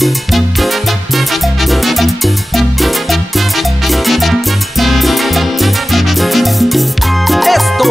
Esto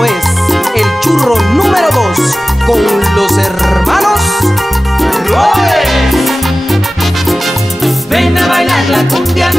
es el churro número 2 con los hermanos Flores. Ven a bailar la cumbia,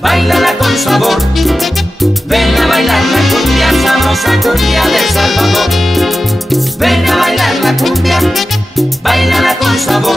bailala con sabor. Ven a bailar la cumbia, sabrosa cumbia del Salvador. Ven a bailar la cumbia, bailala con sabor.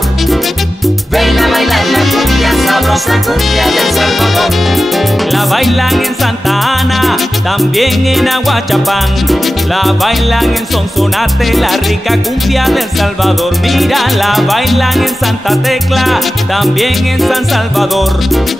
Sabrosa cumbia del Salvador. La bailan en Santa Ana, también en Aguachapán. La bailan en Sonsonate, la rica cumbia del Salvador. Mira, la bailan en Santa Tecla, también en San Salvador.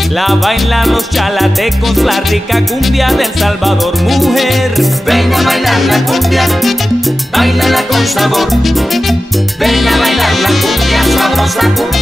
La bailan los chalatecos, la rica cumbia del Salvador. Mujer, Ven a bailar la cumbia, bailala con sabor. Ven a bailar la cumbia, sabrosa cumbia.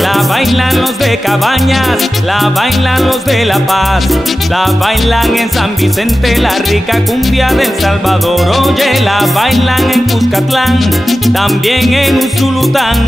La bailan los de Cabañas, la bailan los de La Paz. La bailan en San Vicente, la rica cumbia del Salvador. Oye, la bailan en Cuscatlán, también en Usulután.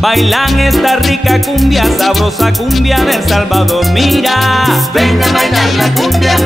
Bailan esta rica cumbia, sabrosa cumbia del Salvador. Mira, Ven a bailar la cumbia,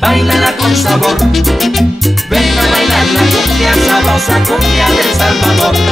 bailala con sabor. Ven a bailar la cumbia, sabrosa cumbia del Salvador.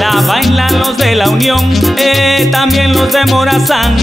La bailan los de la Unión, eh, también los de Morazán.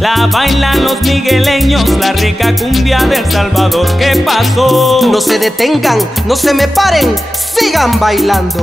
La bailan los migueleños, la rica cumbia del Salvador. ¿Qué pasó? No se detengan, no se me paren, sigan bailando.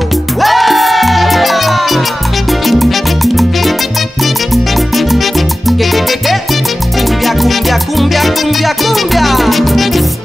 ¿Qué, qué, qué, qué? Cumbia, cumbia, cumbia, cumbia, cumbia.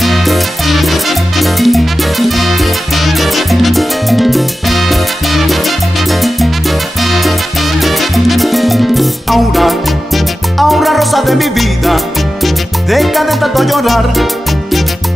Deja de tanto llorar.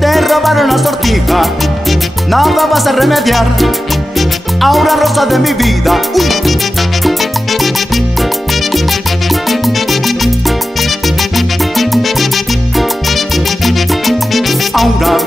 Te robaron la sortija, nada vas a remediar. Ahora rosa de mi vida, uy. Ahora,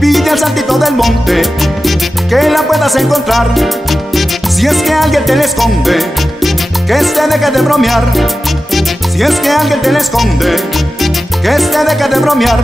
pide al santito del monte que la puedas encontrar. Si es que alguien te la esconde, que se deje de bromear. Si es que alguien te la esconde, que se deje de bromear.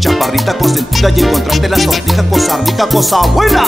Chaparrita consentida y encontrarte la sortija, cosa rica, cosa buena.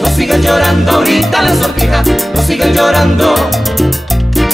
No sigas llorando ahorita la sortija, no sigas llorando.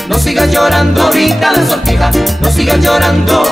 No sigas llorando ahorita la sortija, no sigas llorando.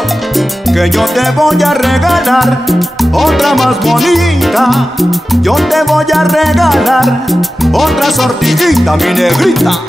Que yo te voy a regalar otra más bonita. Yo te voy a regalar otra sortijita, mi negrita.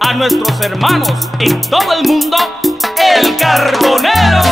a nuestros hermanos en todo el mundo, el carbonero.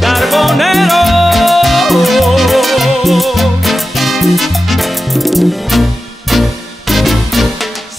Carbonero.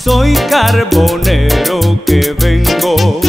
Soy carbonero que vengo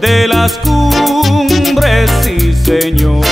de las cumbres, sí señor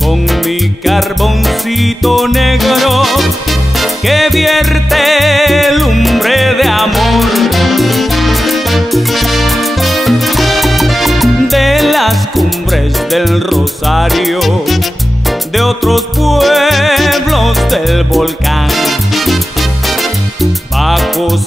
con mi carboncito negro que vierte lumbre de amor. De las cumbres del Rosario,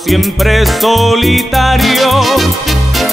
siempre solitario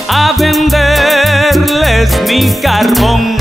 a venderles mi carbón.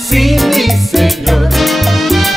Sí, mi señor,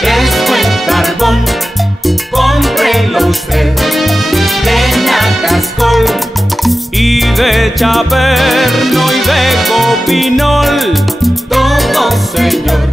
es buen carbón. Cómprelo usted de Nacascol. y de Chaverno y de Copinol. Todo, señor,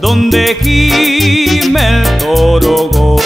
donde gime el toro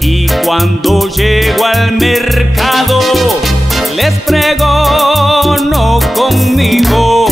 Y cuando llego al mercado les pregono conmigo.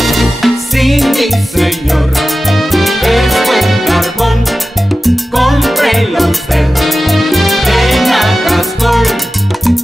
Sí, mi señor, es buen carbón, cómprelo usted en Acascol.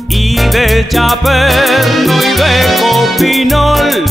Y de chaperno y de copinol.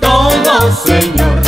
Todo señor,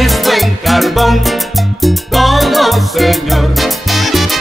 es buen carbón, todo señor,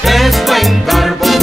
es buen carbón.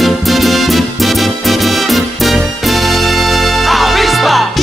¡Avispa!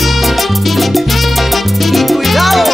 Cuidado,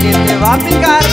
que te va a picar.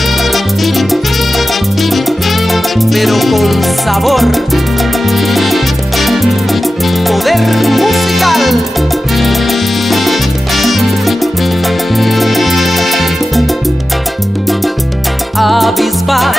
Pero con sabor. Poder musical. Avispa.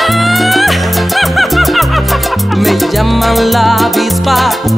Me llaman la avispa.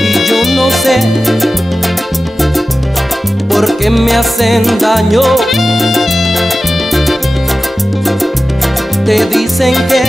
Y yo no sé por qué me hacen daño. Te dicen que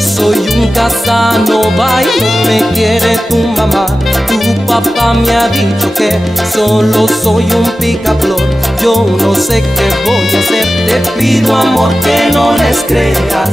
soy un casanova y no me quiere tu mamá. Tu papá me ha dicho que solo soy un picaflor. Yo no sé qué voy a hacer. Te pido amor que no les creas.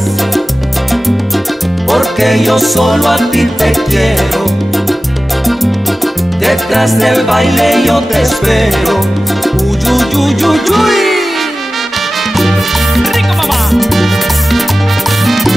Porque yo solo a ti te quiero. Detrás del baile yo te espero. Uy, uy, uy, uy, uy. ¡Rico, mamá!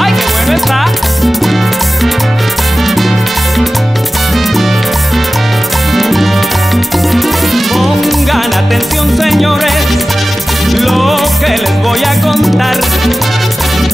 ¡Ay, qué bueno está! Atención, señores, lo que les voy a contar.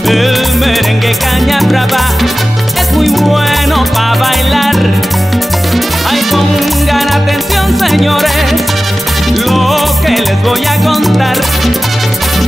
El merengue caña brava es muy bueno para bailar. Ay, pongan atención, señores, lo que les voy a contar.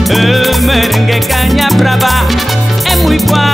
El merengue caña brava es muy fácil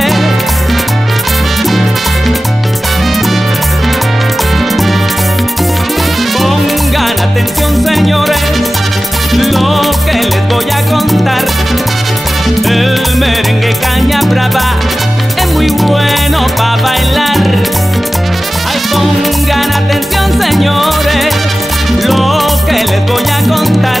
contar.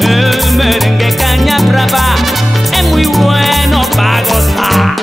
El merengue caña brava es muy bueno para gozar.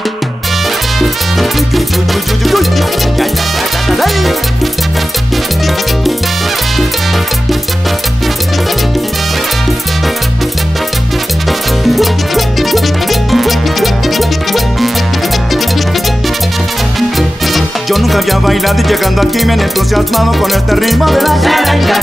Yo nunca había bailado y llegando aquí me han entusiasmado con este ritmo de la Charanga,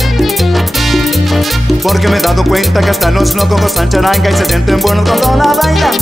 Porque me he dado cuenta que hasta los locos gozan charanga y se sienten buenos cuando la bailan.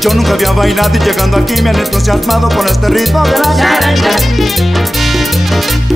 Yo nunca había bailado y llegando aquí me han entusiasmado con este ritmo de la charanga,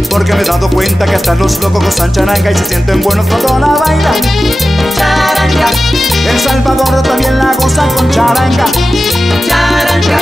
Porque me he dado cuenta que hasta los locos gozan charanga y se sienten buenos cuando la bailan. charanga, El Salvador también la goza con charanga. charanga,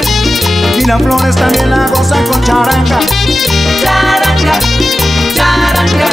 Y las flores también la gozan con charanga. charanga, charanga,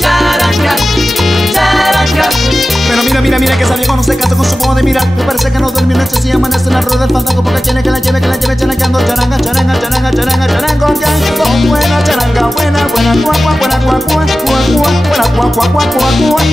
charanga, characas, characas. Pero mira, mira, mira que esa vieja no con su modo de mirar. Me parece que no duerme noche si amanece en la rueda del fandango. Porque tiene que la lleve, que la lleve charangueando. Charanga, charanga, charanga, charanga, charango. Buena charanga, buena, buena, guagua, buena, guagua, buena, guagua, guagua,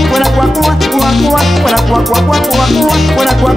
buena, guagua, guagua, buena, guagua, guagua, buena, guagua, buena,